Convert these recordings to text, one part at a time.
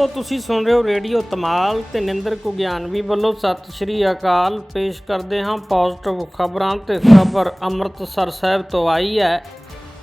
ਦੋਸਤੋ, ਤੁਸੀਂ ਸੁਣ ਰਹੇ ਹੋ ਰੇਡੀਓ ਤਮਾਲ ਤੇ ਨਿੰਦਰ ਕੁਗਿਆਨਵੀ ਵੱਲੋਂ ਸਤਿ ਸ਼੍ਰੀ ਅਕਾਲ। ਪੇਸ਼ ਕਰਦੇ ਹਾਂ ਪੋਜ਼ਿਟਿਵ ਖਬਰਾਂ ਤੇ ਖਬਰ ਅੰਮ੍ਰਿਤਸਰ ਸਾਹਿਬ ਤੋਂ ਆਈ ਹੈ।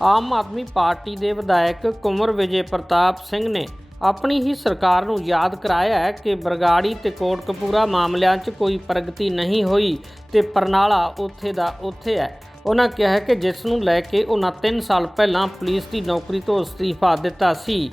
ਆਮ ਆਦਮੀ ਪਾਰਟੀ ਦੇ ਵਿਧਾਇਕ ਕੁਮਰ ਵਿਜੇ ਪ੍ਰਤਾਪ ਸਿੰਘ ਨੇ ਆਪਣੀ ਹੀ ਸਰਕਾਰ ਨੂੰ ਯਾਦ ਕਰਾਇਆ ਹੈ ਕਿ ਬਰਗਾੜੀ ਤੇ ਕੋਟਕਪੂਰਾ ਮਾਮਲਿਆਂ 'ਚ ਕੋਈ ਪ੍ਰਗਤੀ ਨਹੀਂ ਹੋਈ ਤੇ ਪਰਨਾਲਾ ਉੱਥੇ ਦਾ ਉੱਥੇ ਹੈ। ਉਹਨਾਂ ਕਿਹਾ ਕਿ ਜਿਸ ਨੂੰ ਲੈ ਕੇ ਉਹਨਾਂ 3 ਸਾਲ ਪਹਿਲਾਂ ਪੁਲਿਸ ਦੀ ਨੌਕਰੀ ਤੋਂ ਅਸਤੀਫਾ ਦਿੱਤਾ ਸੀ।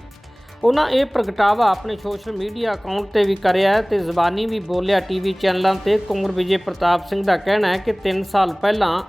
ਉਹਨਾਂ ਇਹ ਪ੍ਰਗਟਾਵਾ ਆਪਣੇ ਸੋਸ਼ਲ ਮੀਡੀਆ ਅਕਾਊਂਟ ਤੇ ਵੀ ਕਰਿਆ ਹੈ ਤੇ ਜ਼ਬਾਨੀ ਵੀ ਬੋਲਿਆ ਟੀਵੀ ਚੈਨਲਾਂ ਤੇ। ਕੁੰਵਰ ਵਿਜੇ ਪ੍ਰਤਾਪ ਸਿੰਘ ਦਾ ਕਹਿਣਾ ਹੈ ਕਿ 3 ਸਾਲ ਪਹਿਲਾਂ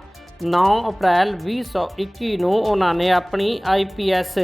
9 ਅਪ੍ਰੈਲ 2021 ਨੂੰ ਉਹਨਾਂ ਨੇ ਆਪਣੀ ਆਈਪੀਐਸ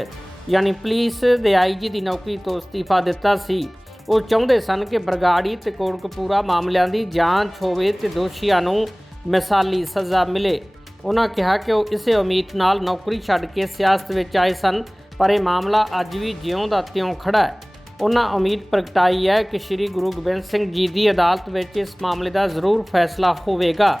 ਯਾਨੀ ਪੁਲਿਸ ਦੇ ਆਈਜੀ ਦੀ ਨੌਕਰੀ ਤੋਂ ਅਸਤੀਫਾ ਦਿੱਤਾ ਸੀ। ਉਹ ਚਾਹੁੰਦੇ ਸਨ ਕਿ ਬਰਗਾੜੀ ਤੇ ਕੋਟਕਪੂਰਾ ਮਾਮਲਿਆਂ ਦੀ ਜਾਂਚ ਹੋਵੇ ਤੇ ਦੋਸ਼ੀਆਂ ਨੂੰ ਮਿਸਾਲੀ ਸਜ਼ਾ ਮਿਲੇ। ਉਹਨਾਂ ਕਿਹਾ ਕਿ ਉਹ ਇਸੇ ਉਮੀਦ ਨਾਲ ਨੌਕਰੀ ਛੱਡ ਕੇ ਸਿਆਸਤ ਵਿੱਚ ਆਏ ਸਨ ਪਰ ਇਹ ਮਾਮਲਾ ਅੱਜ ਵੀ ਜਿਉਂ ਦਾ ਤਿਉਂ ਖੜਾ ਹੈ। ਉਹਨਾਂ ਉਮੀਦ ਪ੍ਰਗਟਾਈ ਹੈ ਕਿ ਸ੍ਰੀ ਗੁਰੂ ਗੋਬਿੰਦ ਸਿੰਘ ਜੀ ਦੀ ਅਦਾਲਤ ਵਿੱਚ ਇਸ ਮਾਮਲੇ ਦਾ ਜ਼ਰੂਰ ਫੈਸਲਾ ਹੋਵੇਗਾ।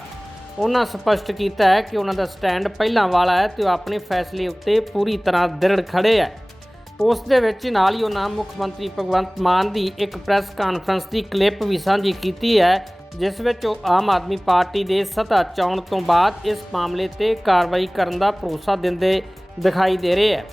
ਉਹਨਾਂ ਸਪਸ਼ਟ ਕੀਤਾ ਹੈ ਕਿ ਉਹਨਾਂ ਦਾ ਸਟੈਂਡ ਪਹਿਲਾਂ ਵਾਲਾ ਹੈ ਤੇ ਉਹ ਆਪਣੇ ਫੈਸਲੇ ਉੱਤੇ ਪੂਰੀ ਤਰ੍ਹਾਂ ਦ੍ਰਿੜ ਖੜੇ ਹੈ। ਉਸ ਦੇ ਵਿੱਚ ਨਾਲ ਹੀ ਉਹਨਾਂ ਮੁੱਖ ਮੰਤਰੀ ਭਗਵੰਤ ਮਾਨ ਦੀ ਇੱਕ ਪ੍ਰੈਸ ਕਾਨਫਰੰਸ ਦੀ ਕਲਿੱਪ ਵੀ ਸਾਂਝੀ ਕੀਤੀ ਹੈ, ਜਿਸ ਵਿੱਚ ਉਹ ਆਮ ਆਦਮੀ ਪਾਰਟੀ ਦੇ ਸੱਤਾ ਚਾਉਣ ਤੋਂ ਬਾਅਦ ਇਸ ਮਾਮਲੇ ਤੇ ਕਾਰਵਾਈ ਕਰਨ ਦਾ ਭਰੋਸਾ ਦਿੰਦੇ ਦਿਖਾਈ ਦੇ ਰਹੇ ਹੈ।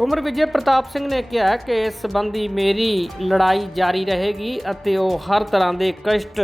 ਕੁਮਰ ਵਿਜੇ ਪ੍ਰਤਾਪ ਸਿੰਘ ਨੇ ਕਿਹਾ ਕਿ ਇਸ ਸੰਬੰਧੀ ਮੇਰੀ ਲੜਾਈ ਜਾਰੀ ਰਹੇਗੀ ਅਤੇ ਉਹ ਹਰ ਤਰ੍ਹਾਂ ਦੇ ਕਸ਼ਟ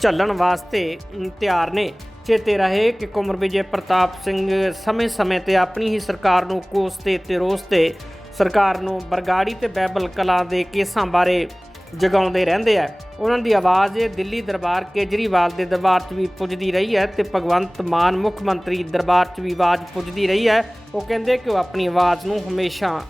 ਝੱਲਣ ਵਾਸਤੇ ਤਿਆਰ ਨੇ। ਚੇਤੇ ਰਹੇ ਕਿ ਕੁਮਰ ਵਿਜੇ ਪ੍ਰਤਾਪ ਸਿੰਘ ਸਮੇਂ-ਸਮੇਂ ਤੇ ਆਪਣੀ ਹੀ ਸਰਕਾਰ ਨੂੰ ਕੋਸਤੇ ਤੇ ਰੋਸਤੇ, ਸਰਕਾਰ ਨੂੰ ਬਰਗਾੜੀ ਤੇ ਬੈਬਲ ਕਲਾ ਦੇ ਕੇਸਾਂ ਬਾਰੇ ਜਗਾਉਂਦੇ ਰਹਿੰਦੇ ਆ। ਉਹਨਾਂ ਦੀ ਆਵਾਜ਼ ਦਿੱਲੀ ਦਰਬਾਰ ਕੇਜਰੀਵਾਲ ਦੇ ਦਰਬਾਰ 'ਚ ਵੀ ਪੁੱਜਦੀ ਰਹੀ ਹੈ ਤੇ ਭਗਵੰਤ ਮਾਨ ਮੁੱਖ ਮੰਤਰੀ ਦਰਬਾਰ 'ਚ ਵੀ ਆਵਾਜ਼ ਪੁੱਜਦੀ ਰਹੀ ਹੈ। ਉਹ ਕਹਿੰਦੇ ਕਿ ਉਹ ਆਪਣੀ ਆਵਾਜ਼ ਨੂੰ ਹਮੇਸ਼ਾ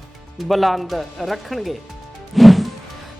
ਬੁਲੰਦ ਰੱਖਣਗੇ।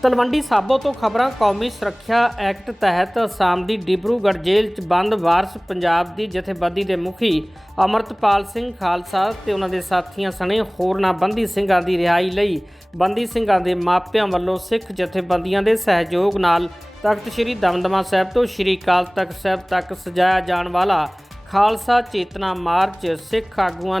ਤਲਵੰਡੀ ਸਾਬੋ ਤੋਂ ਖਬਰਾਂ, ਕੌਮੀ ਸੁਰੱਖਿਆ ਐਕਟ ਤਹਿਤ ਅਸਾਮ ਦੀ ਡਿਬਰੂਗੜ੍ਹ ਜੇਲ੍ਹ 'ਚ ਬੰਦ ਵਾਰਸ ਪੰਜਾਬ ਦੀ ਜਥੇਬੰਦੀ ਦੇ ਮੁਖੀ ਅਮਰਤਪਾਲ ਸਿੰਘ ਖਾਲਸਾ ਤੇ ਉਹਨਾਂ ਦੇ ਸਾਥੀਆਂ ਸਣੇ ਹੋਰਨਾਂ ਬੰਦੀ ਸਿੰਘਾਂ ਦੀ ਰਿਹਾਈ ਲਈ ਬੰਦੀ ਸਿੰਘਾਂ ਦੇ ਮਾਪਿਆਂ ਵੱਲੋਂ ਸਿੱਖ ਜਥੇਬੰਦੀਆਂ ਦੇ ਸਹਿਯੋਗ ਨਾਲ ਤਖਤ ਸ੍ਰੀ ਦਮਦਮਾ ਸਾਹਿਬ ਤੋਂ ਸ੍ਰੀ ਅਕਾਲ ਤਖਤ ਸਾਹਿਬ ਤੱਕ ਸਜਾਇਆ ਜਾਣ ਵਾਲਾ ਖਾਲਸਾ ਚੇਤਨਾ ਮਾਰਚ ਸਿੱਖ ਆਗੂਆਂ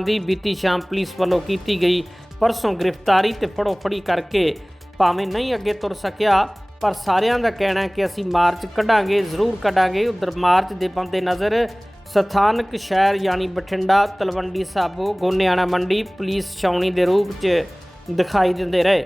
ਦੀ ਬੀਤੀ ਸ਼ਾਮ ਪੁਲਿਸ ਵੱਲੋਂ ਕੀਤੀ ਗਈ ਪਰਸੋਂ ਗ੍ਰਿਫਤਾਰੀ ਤੇ ਫੜੋਫੜੀ ਕਰਕੇ ਭਾਵੇਂ ਨਹੀਂ ਅੱਗੇ ਤੁਰ ਸਕਿਆ, ਪਰ ਸਾਰਿਆਂ ਦਾ ਕਹਿਣਾ ਹੈ ਕਿ ਅਸੀਂ ਮਾਰਚ ਕੱਢਾਂਗੇ, ਜ਼ਰੂਰ ਕੱਢਾਂਗੇ। ਉਧਰ ਮਾਰਚ ਦੇ ਬੰਦੇ ਨਜ਼ਰ ਸਥਾਨਕ ਸ਼ਹਿਰ ਯਾਨੀ ਬਠਿੰਡਾ, ਤਲਵੰਡੀ ਸਾਬੋ, ਗੋਨਿਆਣਾ ਮੰਡੀ ਪੁਲਿਸ ਛਾਉਣੀ ਦੇ ਰੂਪ 'ਚ ਦਿਖਾਈ ਦਿੰਦੇ ਰਹੇ।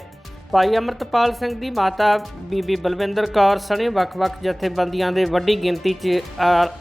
ਭਾਈ ਅਮਰਤਪਾਲ ਸਿੰਘ ਦੀ ਮਾਤਾ ਬੀਬੀ ਬਲਵਿੰਦਰ ਕੌਰ ਸਣੇ ਵੱਖ-ਵੱਖ ਜਥੇਬੰਦੀਆਂ ਦੇ ਵੱਡੀ ਗਿਣਤੀ 'ਚ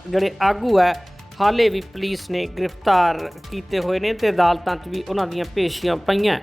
ਜਿਹੜੇ ਆਗੂ ਹੈ, ਹਾਲੇ ਵੀ ਪੁਲਿਸ ਨੇ ਗ੍ਰਿਫਤਾਰ ਕੀਤੇ ਹੋਏ ਨੇ ਤੇ ਅਦਾਲਤਾਂ 'ਚ ਵੀ ਉਹਨਾਂ ਦੀਆਂ ਪੇਸ਼ੀਆਂ ਪਈਆਂ।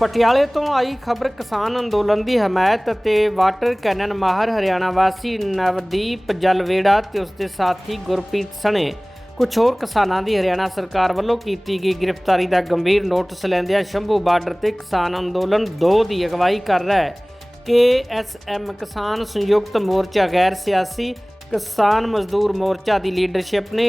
ਪਟਿਆਲੇ ਤੋਂ ਆਈ ਖਬਰ ਕਿਸਾਨ ਅੰਦੋਲਨ ਦੀ ਹਮਾਇਤ ਅਤੇ ਵਾਟਰ ਕੈਨਨ ਮਾਹਰ ਹਰਿਆਣਾ ਵਾਸੀ ਨਵਦੀਪ ਜਲਵੇੜਾ ਤੇ ਉਸ ਦੇ ਸਾਥੀ ਗੁਰਪ੍ਰੀਤ ਸਣੇ ਕੁਝ ਹੋਰ ਕਿਸਾਨਾਂ ਦੀ ਹਰਿਆਣਾ ਸਰਕਾਰ ਵੱਲੋਂ ਕੀਤੀ ਗਈ ਗ੍ਰਿਫਤਾਰੀ ਦਾ ਗੰਭੀਰ ਨੋਟਿਸ ਲੈਂਦਿਆਂ ਸ਼ੰਭੂ ਬਾਰਡਰ ਤੇ ਕਿਸਾਨ ਅੰਦੋਲਨ 2 ਦੀ ਅਗਵਾਈ ਕਰ ਰਿਹਾ ਹੈ। ਕੇਐਸਐਮ ਕਿਸਾਨ ਸੰਯੁਕਤ ਮੋਰਚਾ ਗੈਰ ਸਿਆਸੀ ਕਿਸਾਨ ਮਜ਼ਦੂਰ ਮੋਰਚਾ ਦੀ ਲੀਡਰਸ਼ਿਪ ਨੇ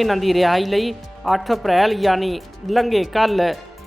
ਇਹਨਾਂ ਦੀ ਰਿਹਾਈ ਲਈ 8 ਅਪ੍ਰੈਲ ਯਾਨੀ ਲੰਘੇ ਕੱਲ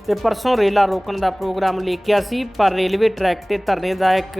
ਤੇ ਪਰਸੋਂ ਰੇਲਾ ਰੋਕਣ ਦਾ ਪ੍ਰੋਗਰਾਮ ਲਿਖਿਆ ਸੀ, ਪਰ ਰੇਲਵੇ ਟਰੈਕ ਤੇ ਧਰਨੇ ਦਾ ਇੱਕ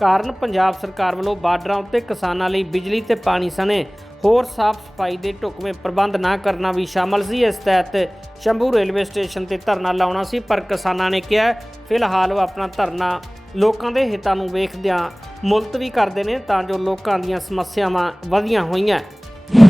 ਕਾਰਨ ਪੰਜਾਬ ਸਰਕਾਰ ਵੱਲੋਂ ਬਾਰਡਰਾਂ ਉੱਤੇ ਕਿਸਾਨਾਂ ਲਈ ਬਿਜਲੀ ਤੇ ਪਾਣੀ ਸਣੇ ਹੋਰ ਸਾਫ਼ ਸਫ਼ਾਈ ਦੇ ਢੁਕਵੇਂ ਪ੍ਰਬੰਧ ਨਾ ਕਰਨਾ ਵੀ ਸ਼ਾਮਲ ਸੀ। ਇਸ ਤਹਿਤ ਸ਼ੰਭੂ ਰੇਲਵੇ ਸਟੇਸ਼ਨ ਤੇ ਧਰਨਾ ਲਾਉਣਾ ਸੀ, ਪਰ ਕਿਸਾਨਾਂ ਨੇ ਕਿਹਾ, ਫਿਲਹਾਲ ਉਹ ਆਪਣਾ ਧਰਨਾ ਲੋਕਾਂ ਦੇ ਹਿੱਤਾਂ ਨੂੰ ਵੇਖਦਿਆਂ ਮੁਲਤਵੀ ਕਰਦੇ ਨੇ, ਤਾਂ ਜੋ ਲੋਕਾਂ ਦੀਆਂ ਸਮੱਸਿਆਵਾਂ ਵਧੀਆਂ ਹੋਈਆਂ।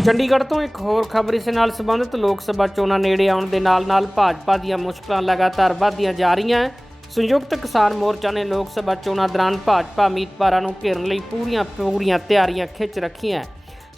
ਚੰਡੀਗੜ੍ਹ ਤੋਂ ਇੱਕ ਹੋਰ ਖਬਰ ਇਸ ਨਾਲ ਸੰਬੰਧਿਤ, ਲੋਕ ਸਭਾ ਚੋਣਾਂ ਨੇੜੇ ਆਉਣ ਦੇ ਨਾਲ-ਨਾਲ ਭਾਜਪਾ ਦੀਆਂ ਮੁਸ਼ਕਲਾਂ ਲਗਾਤਾਰ ਵਧਦੀਆਂ ਜਾ ਰਹੀਆਂ। ਸੰਯੁਕਤ ਕਿਸਾਨ ਮੋਰਚਾ ਨੇ ਲੋਕ ਸਭਾ ਚੋਣਾਂ ਦੌਰਾਨ ਭਾਜਪਾ ਉਮੀਦਵਾਰਾਂ ਨੂੰ ਘੇਰਨ ਲਈ ਪੂਰੀਆਂ ਪੂਰੀਆਂ ਤਿਆਰੀਆਂ ਖਿੱਚ ਰੱਖੀਆਂ।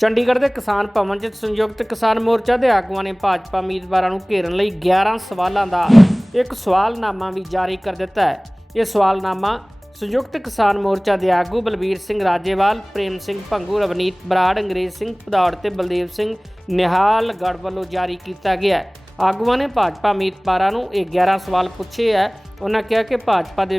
ਚੰਡੀਗੜ੍ਹ ਦੇ ਕਿਸਾਨ ਭਵਨ 'ਚ ਸੰਯੁਕਤ ਕਿਸਾਨ ਮੋਰਚਾ ਦੇ ਆਗੂਆਂ ਨੇ ਭਾਜਪਾ ਉਮੀਦਵਾਰਾਂ ਨੂੰ ਘੇਰਨ ਲਈ 11 ਸਵਾਲਾਂ ਦਾ ਇੱਕ ਸਵਾਲਨਾਮਾ ਵੀ ਜਾਰੀ ਕਰ ਦਿੱਤਾ ਹੈ। ਇਹ ਸਵਾਲਨਾਮਾ ਸੰਯੁਕਤ ਕਿਸਾਨ ਮੋਰਚਾ ਦੇ ਆਗੂ ਬਲਬੀਰ ਸਿੰਘ ਰਾਜੇਵਾਲ, ਪ੍ਰੇਮ ਸਿੰਘ ਭੰਗੂ, ਰਵਨੀਤ ਬਰਾੜ, ਅੰਗਰੇਜ਼ ਸਿੰਘ ਭਦੌੜ ਤੇ ਬਲਦੇਵ ਸਿੰਘ ਨਿਹਾਲ ਗੜ ਵੱਲੋਂ ਜਾਰੀ ਕੀਤਾ ਗਿਆ ਹੈ। ਆਗੂਆਂ ਨੇ ਭਾਜਪਾ ਉਮੀਦਵਾਰਾਂ ਨੂੰ ਇਹ 11 ਸਵਾਲ ਪੁੱਛੇ ਹੈ। ਉਹਨਾਂ ਕਿਹਾ ਕਿ ਭਾਜਪਾ ਦੇ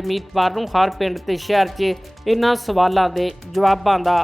ਉਮੀਦਵਾਰ ਨੂੰ ਹਰ ਪਿੰਡ ਤੇ ਸ਼ਹਿਰ 'ਚ ਇਹਨਾਂ ਸਵਾਲਾਂ ਦੇ ਜਵਾਬਾਂ ਦਾ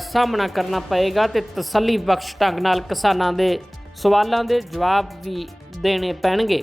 ਸਾਹਮਣਾ ਕਰਨਾ ਪਏਗਾ ਤੇ ਤਸੱਲੀ ਬਖਸ਼ ਢੰਗ ਨਾਲ ਕਿਸਾਨਾਂ ਦੇ ਸਵਾਲਾਂ ਦੇ ਜਵਾਬ ਵੀ ਦੇਣੇ ਪੈਣਗੇ।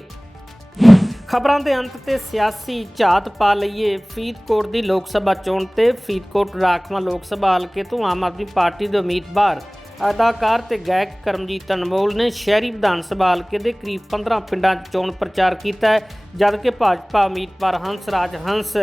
ਖਬਰਾਂ ਦੇ ਅੰਤ ਤੇ ਸਿਆਸੀ ਝਾਤ ਪਾ ਲਈਏ। ਫਰੀਦਕੋਟ ਦੀ ਲੋਕ ਸਭਾ ਚੋਣ ਤੇ ਫਰੀਦਕੋਟ ਰਾਖਵਾਂ ਲੋਕ ਸਭਾ ਹਲਕੇ ਤੋਂ ਆਮ ਆਦਮੀ ਪਾਰਟੀ ਦੇ ਉਮੀਦਵਾਰ, ਅਦਾਕਾਰ ਤੇ ਗਾਇਕ ਕਰਮਜੀਤ ਅਨਮੋਲ ਨੇ ਸ਼ਹਿਰੀ ਵਿਧਾਨ ਸਭਾ ਹਲਕੇ ਦੇ ਕਰੀਬ 15 ਪਿੰਡਾਂ 'ਚ ਚੋਣ ਪ੍ਰਚਾਰ ਕੀਤਾ ਹੈ ਜਦਕਿ ਭਾਜਪਾ ਉਮੀਦਵਾਰ ਹੰਸ ਰਾਜ ਹੰਸ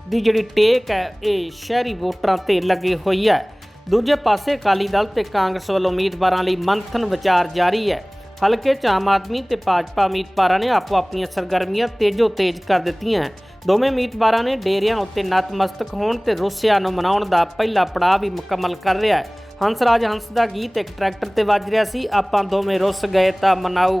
ਦੀ ਜਿਹੜੀ ਟੇਕ ਹੈ, ਇਹ ਸ਼ਹਿਰੀ ਵੋਟਰਾਂ ਤੇ ਲੱਗੀ ਹੋਈ ਹੈ। ਦੂਜੇ ਪਾਸੇ ਅਕਾਲੀ ਦਲ ਤੇ ਕਾਂਗਰਸ ਵੱਲੋਂ ਉਮੀਦਵਾਰਾਂ ਲਈ ਮੰਥਨ ਵਿਚਾਰ ਜਾਰੀ ਹੈ। ਹਲਕੇ 'ਚ ਆਮ ਆਦਮੀ ਤੇ ਭਾਜਪਾ ਉਮੀਦਵਾਰਾਂ ਨੇ ਆਪੋ ਆਪਣੀਆਂ ਸਰਗਰਮੀਆਂ ਤੇਜ਼ੋ ਤੇਜ਼ ਕਰ ਦਿੱਤੀਆਂ ਦੋਵੇਂ ਉਮੀਦਵਾਰਾਂ ਨੇ ਡੇਰਿਆਂ ਉੱਤੇ ਨਤਮਸਤਕ ਹੋਣ ਤੇ ਰੁੱਸਿਆਂ ਨੂੰ ਮਨਾਉਣ ਦਾ ਪਹਿਲਾ ਪੜਾਅ ਵੀ ਮੁਕੰਮਲ ਕਰ ਰਿਹਾ ਹੈ। ਹੰਸਰਾਜ ਹੰਸ ਦਾ ਗੀਤ ਇੱਕ ਟਰੈਕਟਰ ਤੇ ਵੱਜ ਰਿਹਾ ਸੀ, ਆਪਾਂ ਦੋਵੇਂ ਰੁੱਸ ਗਏ ਤਾਂ ਮਨਾਊ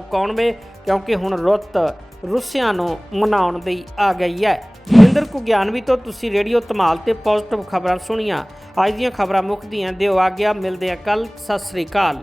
ਕੌਣ ਵੇ? ਕਿਉਂਕਿ ਹੁਣ ਰੁੱਤ ਰੁੱਸਿਆਂ ਨੂੰ ਮਨਾਉਣ ਦੀ ਆ ਗਈ ਹੈ। ਇੰਦਰ ਕੁਗਿਆਨਵੀ ਤੋਂ ਤੁਸੀਂ ਰੇਡੀਓ ਧਮਾਲ ਤੇ ਪੋਜ਼ਿਟਿਵ ਖਬਰਾਂ ਸੁਣੀਆਂ। ਅੱਜ ਦੀਆਂ ਖਬਰਾਂ ਮੁੱਕਦੀਆਂ ਦਿਓ ਆ ਗਿਆ। ਮਿਲਦੇ ਆ ਕੱਲ ਸਤਿ ਸ੍ਰੀ ਅਕਾਲ।